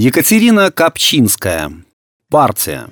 Екатерина Копчинская. Партия.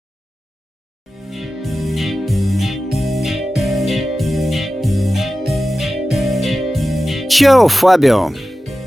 Чао, Фабио!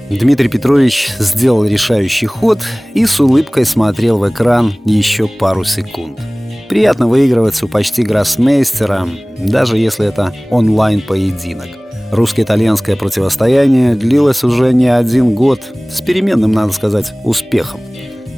Дмитрий Петрович сделал решающий ход и с улыбкой смотрел в экран еще пару секунд. Приятно выигрывать у почти гроссмейстера, даже если это онлайн-поединок. Русско-итальянское противостояние длилось уже не один год, с переменным, надо сказать, успехом.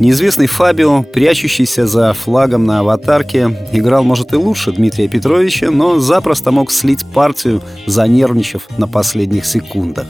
Неизвестный Фабио, прячущийся за флагом на аватарке, играл, может, и лучше Дмитрия Петровича, но запросто мог слить партию, занервничав на последних секундах.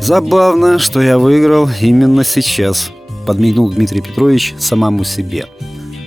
«Забавно, что я выиграл именно сейчас», — подмигнул Дмитрий Петрович самому себе.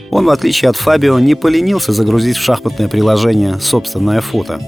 Он, в отличие от Фабио, не поленился загрузить в шахматное приложение собственное фото.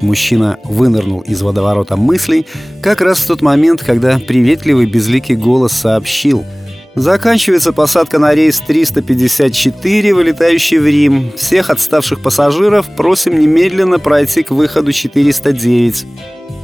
Мужчина вынырнул из водоворота мыслей как раз в тот момент, когда приветливый безликий голос сообщил — Заканчивается посадка на рейс 354, вылетающий в Рим. Всех отставших пассажиров просим немедленно пройти к выходу 409.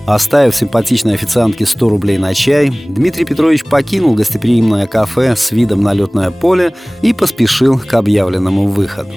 Оставив симпатичной официантке 100 рублей на чай, Дмитрий Петрович покинул гостеприимное кафе с видом на летное поле и поспешил к объявленному выходу.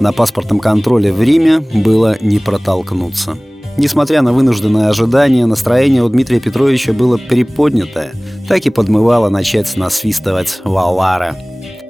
На паспортном контроле в Риме было не протолкнуться. Несмотря на вынужденное ожидание, настроение у Дмитрия Петровича было приподнятое, так и подмывало начать насвистывать «Валара».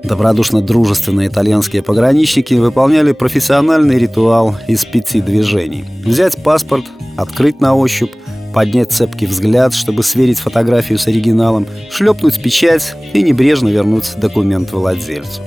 Добродушно-дружественные итальянские пограничники выполняли профессиональный ритуал из пяти движений. Взять паспорт, открыть на ощупь, поднять цепкий взгляд, чтобы сверить фотографию с оригиналом, шлепнуть печать и небрежно вернуть документ владельцу.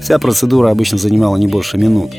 Вся процедура обычно занимала не больше минут.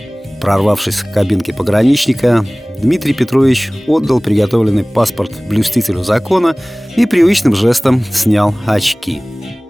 Прорвавшись к кабинке пограничника, Дмитрий Петрович отдал приготовленный паспорт блюстителю закона и привычным жестом снял очки.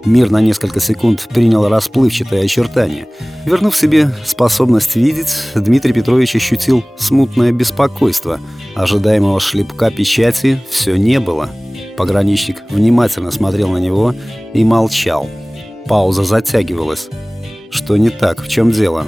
Мир на несколько секунд принял расплывчатое очертание. Вернув себе способность видеть, Дмитрий Петрович ощутил смутное беспокойство. Ожидаемого шлепка печати все не было. Пограничник внимательно смотрел на него и молчал. Пауза затягивалась. Что не так? В чем дело?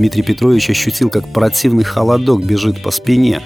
Дмитрий Петрович ощутил, как противный холодок бежит по спине,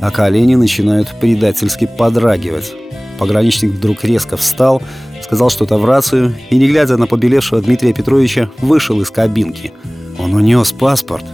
а колени начинают предательски подрагивать. Пограничник вдруг резко встал, сказал что-то в рацию и, не глядя на побелевшего Дмитрия Петровича, вышел из кабинки. Он унес паспорт.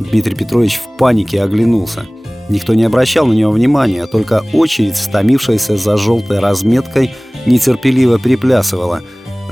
Дмитрий Петрович в панике оглянулся. Никто не обращал на него внимания, только очередь, стомившаяся за желтой разметкой, нетерпеливо приплясывала.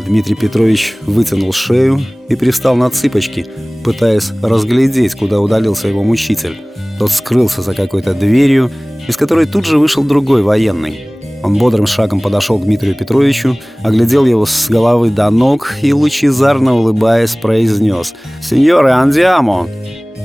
Дмитрий Петрович вытянул шею и пристал на цыпочки, пытаясь разглядеть, куда удалился его мучитель. Тот скрылся за какой-то дверью, из которой тут же вышел другой военный. Он бодрым шагом подошел к Дмитрию Петровичу, оглядел его с головы до ног и, лучезарно улыбаясь, произнес «Сеньоре, андиамо!»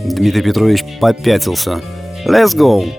Дмитрий Петрович попятился. «Let's go!»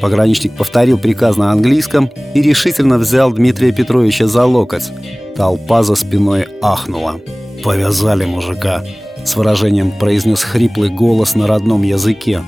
Пограничник повторил приказ на английском и решительно взял Дмитрия Петровича за локоть. Толпа за спиной ахнула. «Повязали мужика!» С выражением произнес хриплый голос на родном языке.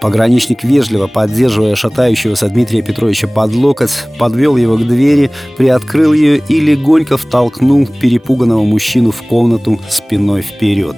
Пограничник вежливо, поддерживая шатающегося Дмитрия Петровича под локоть, подвел его к двери, приоткрыл ее и легонько втолкнул перепуганного мужчину в комнату спиной вперед.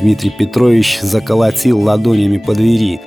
Дмитрий Петрович заколотил ладонями по двери.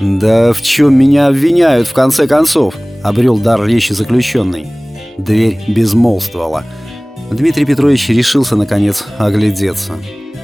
«Да в чем меня обвиняют, в конце концов?» — обрел дар речи заключенный. Дверь безмолвствовала. Дмитрий Петрович решился, наконец, оглядеться.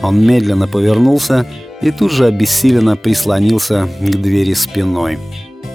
Он медленно повернулся и тут же обессиленно прислонился к двери спиной.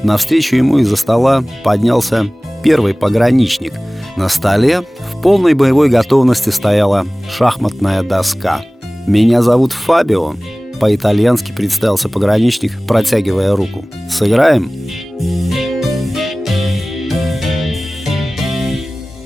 Навстречу ему из-за стола поднялся первый пограничник. На столе в полной боевой готовности стояла шахматная доска. «Меня зовут Фабио», — по-итальянски представился пограничник, протягивая руку. «Сыграем?»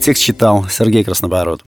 Текст читал Сергей Краснобород.